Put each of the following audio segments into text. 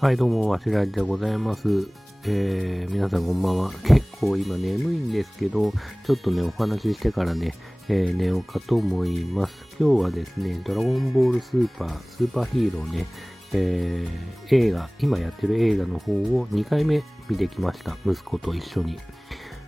はい、どうも、わしらじでございます。えー、皆さんこんばんは。結構今眠いんですけど、ちょっとね、お話ししてからね、えー、寝ようかと思います。今日はですね、ドラゴンボールスーパー、スーパーヒーローね、えー、映画、今やってる映画の方を2回目見てきました。息子と一緒に。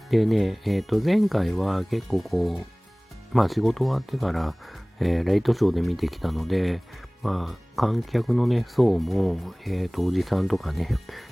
でね、えっ、と、前回は結構こう、まあ仕事終わってから、えー、レイトショーで見てきたので、まあ、観客のね、層も、えっ、ー、と、おじさんとかね、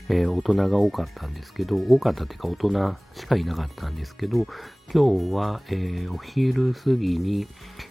えー、大人が多かったんですけど、多かったっていうか大人しかいなかったんですけど、今日は、えー、お昼過ぎに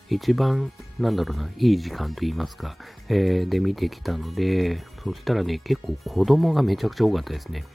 一番、なんだろうな、いい時間と言いますか、えで見てきたので、そしたらね、結構子供がめちゃくちゃ多かったですね。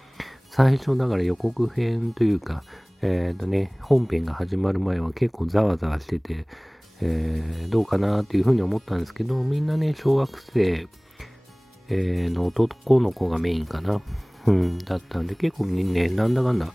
最初だから予告編というか、えっ、とね、本編が始まる前は結構ざわざわしてて、えー、どうかなっていうふうに思ったんですけど、みんなね、小学生、えー、の男の子がメインかな。うん、だったんで、結構ね、なんだかんだ、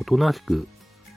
おとなしく、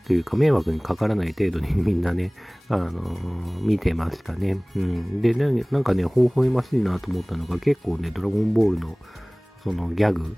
というか迷惑にかからない程度に みんなね、あのー、見てましたね。うん。で、ね、なんかね、微笑ましいなと思ったのが、結構ね、ドラゴンボールの、そのギャグ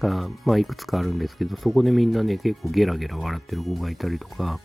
が、まあ、いくつかあるんですけど、そこでみんなね、結構ゲラゲラ笑ってる子がいたりとか、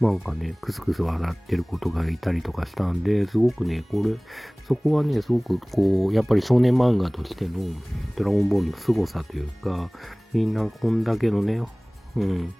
なんかね、クスクス笑ってることがいたりとかしたんで、すごくね、これ、そこはね、すごくこう、やっぱり少年漫画としてのドラゴンボールの凄さというか、みんなこんだけのね、うん、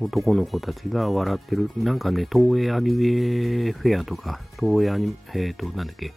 男の子たちが笑ってる、なんかね、東映アニメフェアとか、東映アニメ、えっ、ー、と、なんだっけ、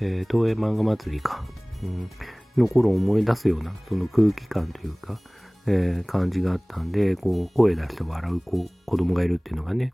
えー、東映漫画祭りか、うん、の頃を思い出すような、その空気感というか、えー、感じがあったんで、こう、声出して笑う子子供がいるっていうのがね、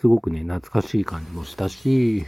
すごくね、懐かしい感じもしたし、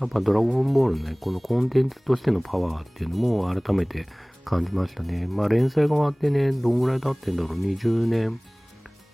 やっぱドラゴンボールのね、このコンテンツとしてのパワーっていうのも改めて感じましたね。まあ連載が終わってね、どんぐらい経ってんだろう、20年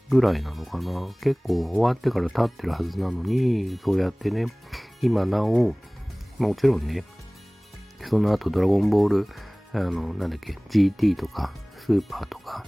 ぐらいなのかな。結構終わってから経ってるはずなのに、そうやってね、今なお、もちろんね、その後ドラゴンボール、あの、なんだっけ、GT とか、スーパーとか、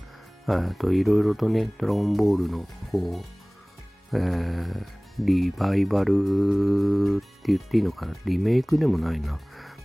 あといろいろとね、ドラゴンボールの、こう、えー、リバイバルって言っていいのかなリメイクでもないな。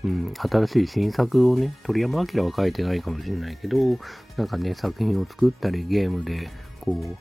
うん、新しい新作をね、鳥山明は書いてないかもしれないけど、なんかね、作品を作ったり、ゲームで、こう、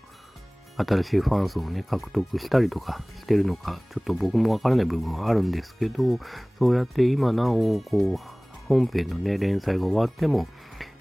新しいファン層をね、獲得したりとかしてるのか、ちょっと僕もわからない部分はあるんですけど、そうやって今なお、こう、本編のね、連載が終わっても、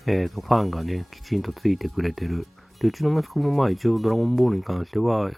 えっ、ー、と、ファンがね、きちんとついてくれてる。で、うちの息子もまあ一応ドラゴンボールに関しては、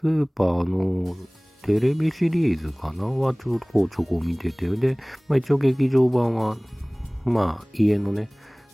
スーパーのテレビシリーズかな？はちょっとこうちょこ見てて、で、まあ一応劇場版は、まあ家のね、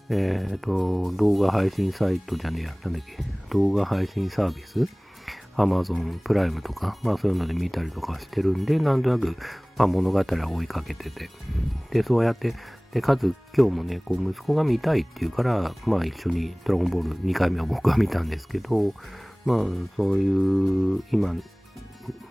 えっ、ー、と、動画配信サイトじゃねえや、なんだっけ、動画配信サービス？Amazon プライムとか、まあそういうので見たりとかしてるんで、なんとなく、まあ物語は追いかけてて。で、そうやって、で、かつ今日もね、こう息子が見たいって言うから、まあ一緒にドラゴンボール2回目は僕は見たんですけど、まあそういう今の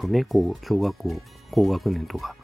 ね、こう小学校高学年とか、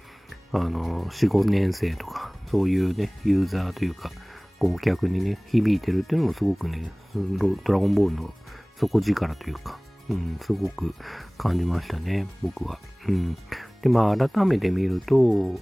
あの、4、5年生とか、そういうね、ユーザーというか、こうお客にね、響いてるっていうのもすごくね、ドラゴンボールの底力というか、うん、すごく感じましたね、僕は。うん。で、まあ改めて見ると、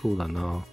そうだな、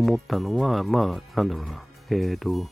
思ったのは、まあ、なんだろうな、えっ、ー、と、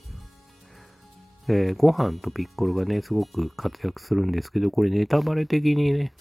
えー、ご飯とピッコロがね、すごく活躍するんですけど、これネタバレ的にね、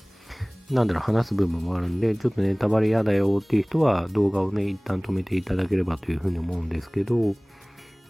なんだろう、話す部分もあるんで、ちょっとネタバレ嫌だよっていう人は動画をね、一旦止めていただければというふうに思うんですけど、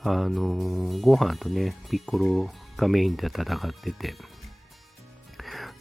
あのー、ご飯とね、ピッコロがメインで戦ってて、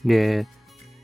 で、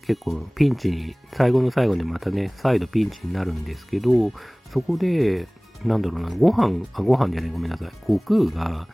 結構ピンチに、最後の最後でまたね、再度ピンチになるんですけど、そこで、なんだろうな、ご飯、あ、ご飯じゃない、ごめんなさい。悟空が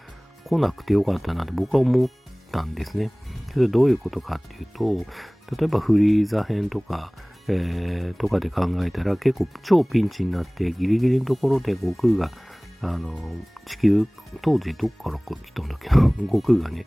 来なくてよかったなって僕は思ったんですね。それどういうことかっていうと、例えばフリーザ編とか、えー、とかで考えたら結構超ピンチになってギリギリのところで悟空が、あの、地球、当時どっから来たんだっけな、悟空がね、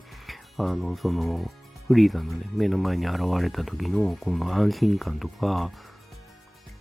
あの、その、フリーザのね、目の前に現れた時のこの安心感とか、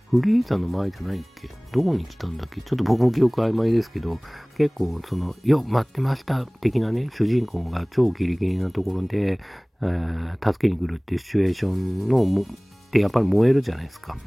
フリーザの前じゃないっけ？どこに来たんだっけ？ちょっと僕も記憶曖昧ですけど、結構その、よ、待ってました的なね、主人公が超ギリギリなところで、えー、助けに来るっていうシチュエーションのも、ってやっぱり燃えるじゃないですか。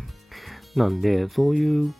なんで、そういう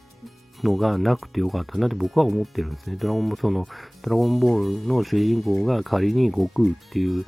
のがなくてよかったなって僕は思ってるんですね。ドラゴンもその、ドラゴンボールの主人公が仮に悟空っていう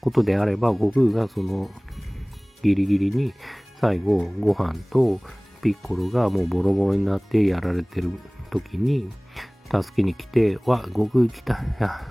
ことであれば、悟空がその、ギリギリに最後、ご飯とピッコロがもうボロボロになってやられてる時に、助けに来て、わ、悟空来た、や、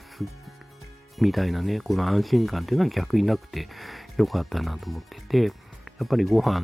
みたいなね、この安心感っていうのは逆になくてよかったなと思ってて、やっぱりご飯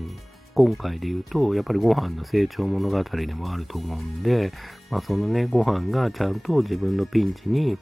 今回で言うと、やっぱりご飯の成長物語でもあると思うんで、まあ、そのね、ご飯がちゃんと自分のピンチに、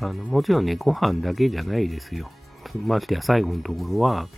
あの、もちろんね、ご飯だけじゃないですよ。ましてや最後のところは、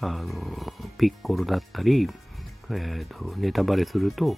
あの、ピッコロだったり、えっ、ー、と、ネタバレすると、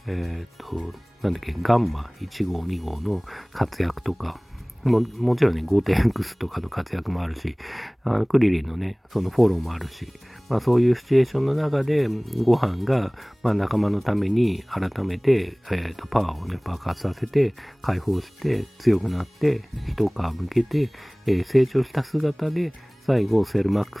えっ、ー、と、なんだっけ、ガンマ1号2号の活躍とか、ももちろんね、5.x とかの活躍もあるし、あのクリリンのね、そのフォローもあるし、まあ、そういうシチュエーションの中で、ご飯が、まあ、仲間のために改めて、えー、とパワーをね、爆発させて、解放して、強くなって、一皮向けて、えー、成長した姿で、最後、セルマック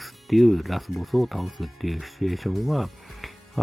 スっていうラスボスを倒すっていうシチュエーションは、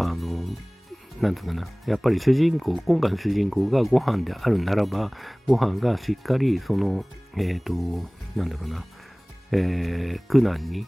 あの、なんつうかな、やっぱり主人公、今回の主人公がご飯であるならば、ご飯がしっかり、その、えっ、ー、と、なんだろうな、えー、苦難に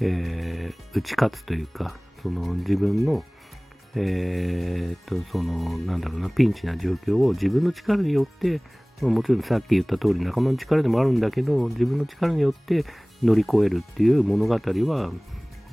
えー、打ち勝つというか、その自分の、えー、と、その、なんだろうな、ピンチな状況を自分の力によって、もちろんさっき言った通り仲間の力でもあるんだけど、自分の力によって乗り越えるっていう物語は、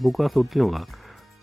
僕はそっちの方が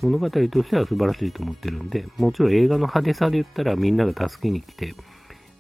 物語としては素晴らしいと思ってるんで、もちろん映画の派手さで言ったらみんなが助けに来て、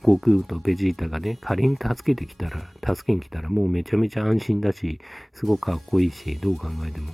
悟空とベジータがね、仮に助けてきたら、助けに来たらもうめちゃめちゃ安心だし、すごくかっこいいし、どう考えても。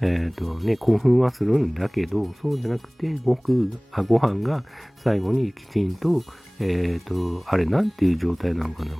えっ、ー、とね、興奮はするんだけど、そうじゃなくて、悟空、あ、ご飯が最後にきちんと、えっ、ー、と、あれ、なんていう状態なのかな。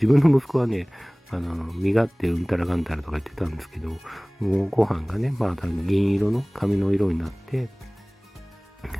自分の息子はね、あの、身勝手うんたらがんたらとか言ってたんですけど、もうご飯がね、まあ、銀色の髪の色になって、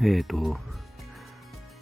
えっ、ー、と、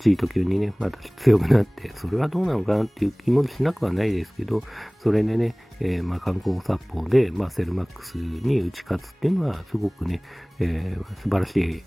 チート級にね、また強くなって、それはどうなのかなっていう気もしなくはないですけど、それでね、えー、まあ、観光殺法で、まあ、セルマックスに打ち勝つっていうのは、すごくね、えー、素晴らしい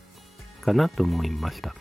かなと思いました。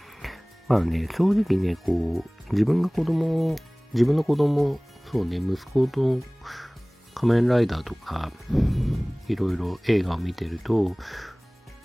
まあね、正直ね、こう、自分が子供自分の子供そうね、息子と仮面ライダーとか、いろいろ映画を見てると、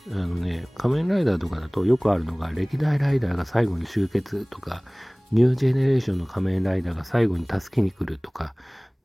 あのね、仮面ライダーとかだとよくあるのが、歴代ライダーが最後に集結とか、ニュージェネレーションの仮面ライダーが最後に助けに来るとか、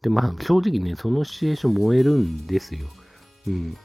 で、まあ正直ね、そのシチュエーション燃えるんですよ。うん。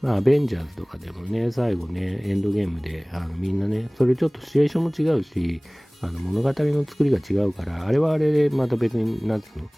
まあ、アベンジャーズとかでもね、最後ね、エンドゲームで、あのみんなね、それちょっとシチュエーションも違うし、あの物語の作りが違うから、あれはあれでまた別に、なんつうの、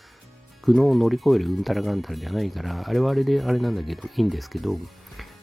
苦悩を乗り越えるうんたらがんたらじゃないから、あれはあれであれなんだけど、いいんですけど、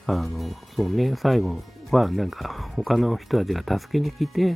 あの、そうね、最後はなんか他の人たちが助けに来て、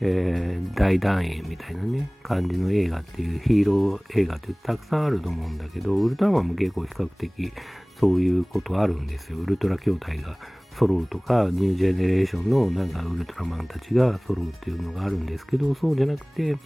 えー、大団円みたいなね、感じの映画っていう、ヒーロー映画ってたくさんあると思うんだけど、ウルトラマンも結構比較的そういうことあるんですよ。ウルトラ兄弟が揃うとか、ニュージェネレーションのなんかウルトラマンたちが揃うっていうのがあるんですけど、そうじゃなくて、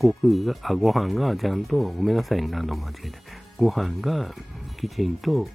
悟空が、あ、ご飯がちゃんと、ごめんなさい、何度も間違えた。ご飯がきちんと、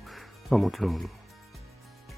まあもちろん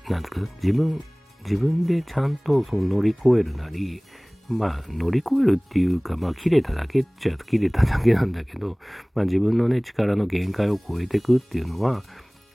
なんですか、自分、自分でちゃんとその乗り越えるなり、まあ、乗り越えるっていうか、まあ、切れただけっちゃ切れただけなんだけど、まあ、自分のね、力の限界を超えていくっていうのは、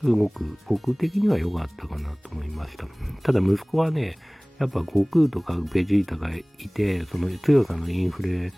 すごく僕的には良かったかなと思いました。ただ、息子はね、やっぱ悟空とかベジータがいて、その強さのインフレ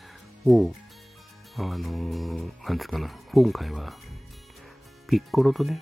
を、あのー、なんつうかな、今回は、ピッコロとね、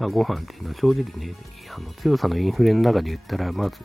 ご飯っていうのは正直ね、あの強さのインフレの中で言ったら、まず、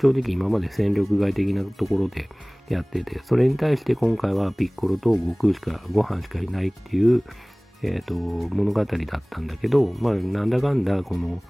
正直今まで戦力外的なところでやってて、それに対して今回はピッコロと悟空しか、ご飯しかいないっていう、えっ、ー、と、物語だったんだけど、まあ、なんだかんだ、この、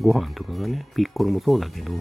ご飯とかがね、ピッコロもそうだけど、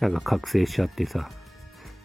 なんか覚醒しちゃってさ、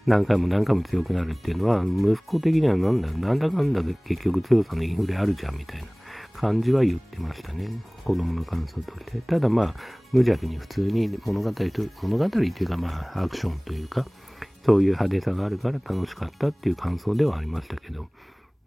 何回も何回も強くなるっていうのは、息子的にはなんだ、なんだかんだ結局強さのインフレあるじゃんみたいな感じは言ってましたね。子供の感想として。ただまあ、無邪気に普通に物語と、物語というかまあ、アクションというか、そういう派手さがあるから楽しかったっていう感想ではありましたけど、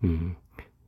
うん。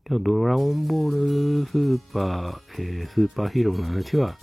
今日ドラゴンボールスーパー、えー、スーパーヒーローの話は、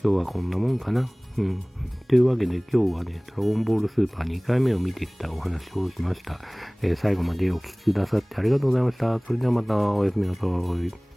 今日はこんなもんかな。うん。というわけで今日はね、ドラゴンボールスーパー2回目を見てきたお話をしました。えー、最後までお聴きくださってありがとうございました。それではまたおやすみなさい。